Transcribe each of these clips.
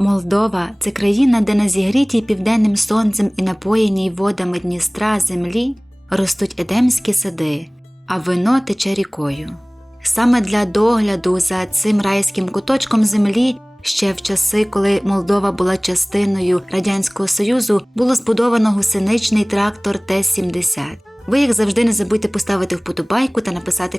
Молдова це країна, де на зігрітій південним сонцем і напоєній водами Дністра землі ростуть едемські сади, а вино тече рікою. Саме для догляду за цим райським куточком землі ще в часи, коли Молдова була частиною Радянського Союзу, було збудовано гусеничний трактор Т-70. Ви, як завжди, не забудьте поставити вподобайку та написати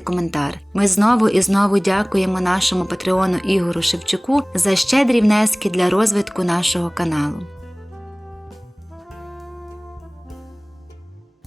коментар. Ми знову і знову дякуємо нашому патреону Ігору Шевчуку за щедрі внески для розвитку нашого каналу.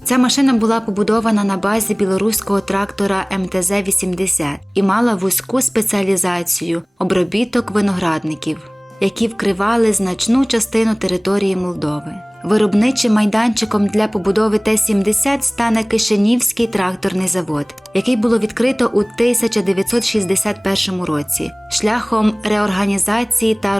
Ця машина була побудована на базі білоруського трактора МТЗ-80 і мала вузьку спеціалізацію обробіток виноградників, які вкривали значну частину території Молдови. Виробничим майданчиком для побудови Т-70 стане Кишинівський тракторний завод, який було відкрито у 1961 році, шляхом реорганізації та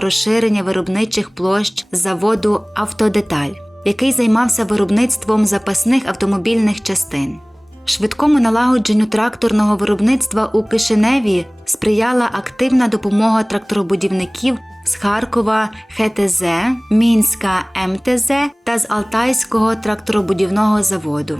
розширення виробничих площ заводу Автодеталь який займався виробництвом запасних автомобільних частин. Швидкому налагодженню тракторного виробництва у Кишиневі сприяла активна допомога тракторобудівників з Харкова ХТЗ, Мінська МТЗ та з Алтайського тракторобудівного заводу.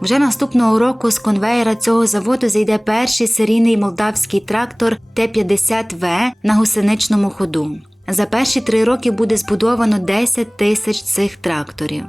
Вже наступного року з конвеєра цього заводу зайде перший серійний молдавський трактор Т-50В на гусеничному ходу. За перші три роки буде збудовано 10 тисяч цих тракторів.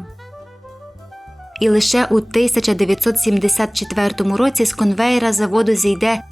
І лише у 1974 році з конвейера заводу зійде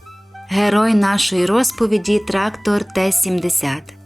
герой нашої розповіді трактор Т-70.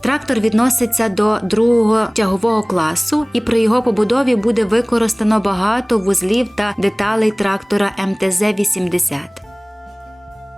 Трактор відноситься до другого тягового класу, і при його побудові буде використано багато вузлів та деталей трактора МТЗ-80.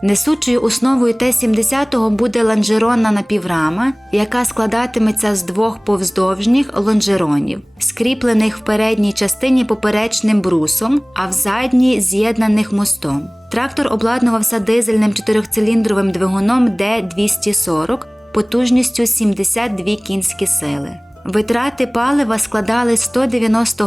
Несучою основою Т-70 буде лонжеронна напіврама, яка складатиметься з двох повздовжніх лонжеронів, скріплених в передній частині поперечним брусом, а в задній з'єднаних мостом. Трактор обладнувався дизельним чотирьохциліндровим двигуном Д-240 потужністю 72 кінські сили. Витрати палива складали 190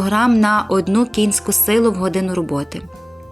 грам на одну кінську силу в годину роботи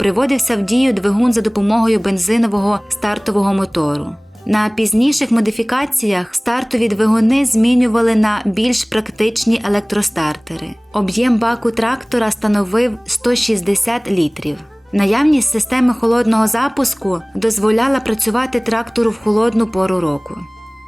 приводився в дію двигун за допомогою бензинового стартового мотору. На пізніших модифікаціях стартові двигуни змінювали на більш практичні електростартери. Об'єм баку трактора становив 160 літрів. Наявність системи холодного запуску дозволяла працювати трактору в холодну пору року.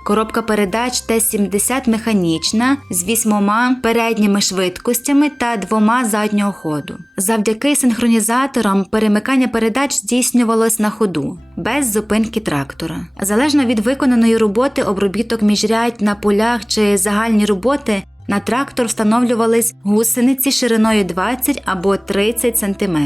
Коробка передач Т-70 механічна з вісьмома передніми швидкостями та двома заднього ходу. Завдяки синхронізаторам перемикання передач здійснювалось на ходу, без зупинки трактора. Залежно від виконаної роботи, обробіток міжрядь на полях чи загальні роботи. На трактор встановлювались гусениці шириною 20 або 30 см.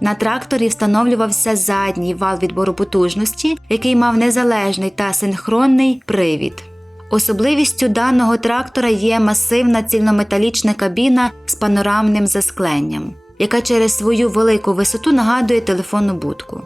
На тракторі встановлювався задній вал відбору потужності, який мав незалежний та синхронний привід. Особливістю даного трактора є масивна цільнометалічна кабіна з панорамним заскленням, яка через свою велику висоту нагадує телефонну будку.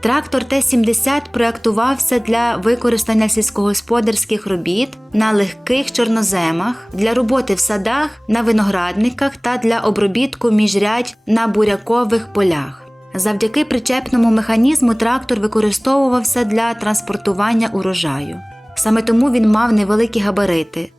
Трактор Т-70 проектувався для використання сільськогосподарських робіт на легких чорноземах, для роботи в садах, на виноградниках та для обробітку міжрядь на бурякових полях. Завдяки причепному механізму трактор використовувався для транспортування урожаю. Саме тому він мав невеликі габарити.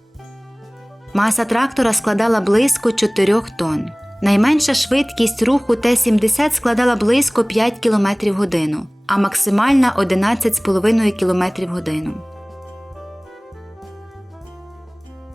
Маса трактора складала близько 4 тонн. Найменша швидкість руху Т-70 складала близько 5 км годину, а максимальна 11,5 км в годину.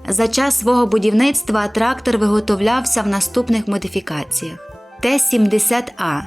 За час свого будівництва трактор виготовлявся в наступних модифікаціях: Т-70А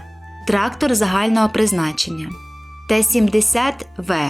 трактор загального призначення, Т-70В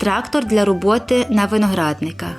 трактор для роботи на виноградниках,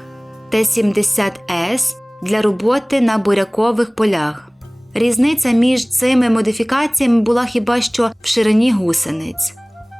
Т-70С для роботи на бурякових полях. Різниця між цими модифікаціями була хіба що в ширині гусениць.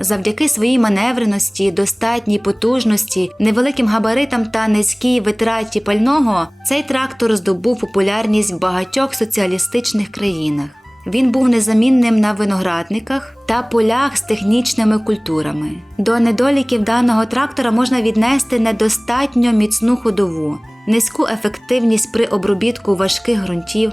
Завдяки своїй маневреності, достатній потужності, невеликим габаритам та низькій витраті пального цей трактор здобув популярність в багатьох соціалістичних країнах. Він був незамінним на виноградниках та полях з технічними культурами. До недоліків даного трактора можна віднести недостатньо міцну ходову, низьку ефективність при обробітку важких ґрунтів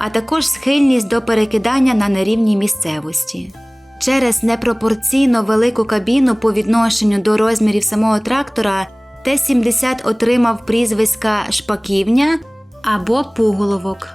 а також схильність до перекидання на нерівній місцевості. Через непропорційно велику кабіну по відношенню до розмірів самого трактора Т-70 отримав прізвиська шпаківня або пуголовок.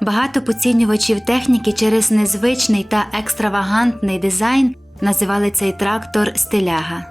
Багато поцінювачів техніки через незвичний та екстравагантний дизайн називали цей трактор стиляга.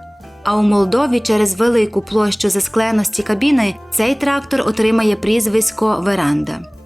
А у Молдові через велику площу заскленості кабіни цей трактор отримає прізвисько веранда.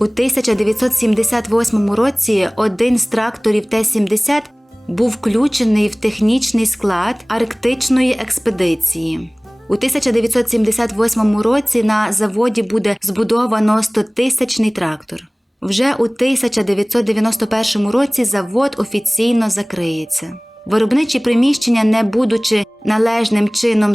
У 1978 році один з тракторів Т-70 був включений в технічний склад арктичної експедиції. У 1978 році на заводі буде збудовано 100-тисячний трактор. Вже у 1991 році завод офіційно закриється. Виробничі приміщення, не будучи належним чином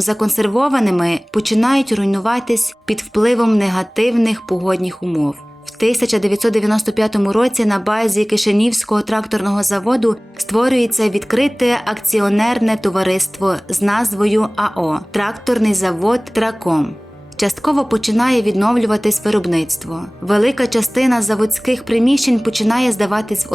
законсервованими, починають руйнуватись під впливом негативних погодних умов. В 1995 році на базі Кишинівського тракторного заводу створюється відкрите акціонерне товариство з назвою АО Тракторний завод Траком. Частково починає відновлюватись виробництво. Велика частина заводських приміщень починає здаватись в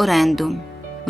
оренду.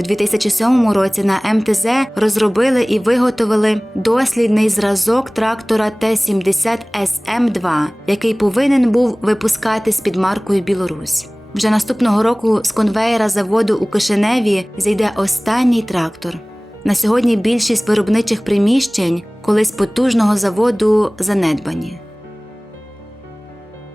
У 2007 році на МТЗ розробили і виготовили дослідний зразок трактора Т-70 СМ2, який повинен був випускатись під маркою Білорусь. Вже наступного року з конвеєра заводу у Кишиневі зійде останній трактор. На сьогодні більшість виробничих приміщень колись потужного заводу занедбані.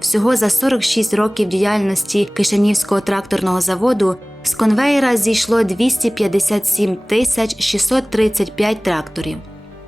Всього за 46 років діяльності Кишинівського тракторного заводу з конвеєра зійшло 257 тисяч 635 тракторів.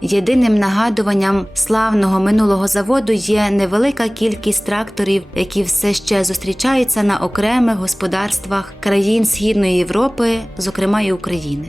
Єдиним нагадуванням славного минулого заводу є невелика кількість тракторів, які все ще зустрічаються на окремих господарствах країн Східної Європи, зокрема і України.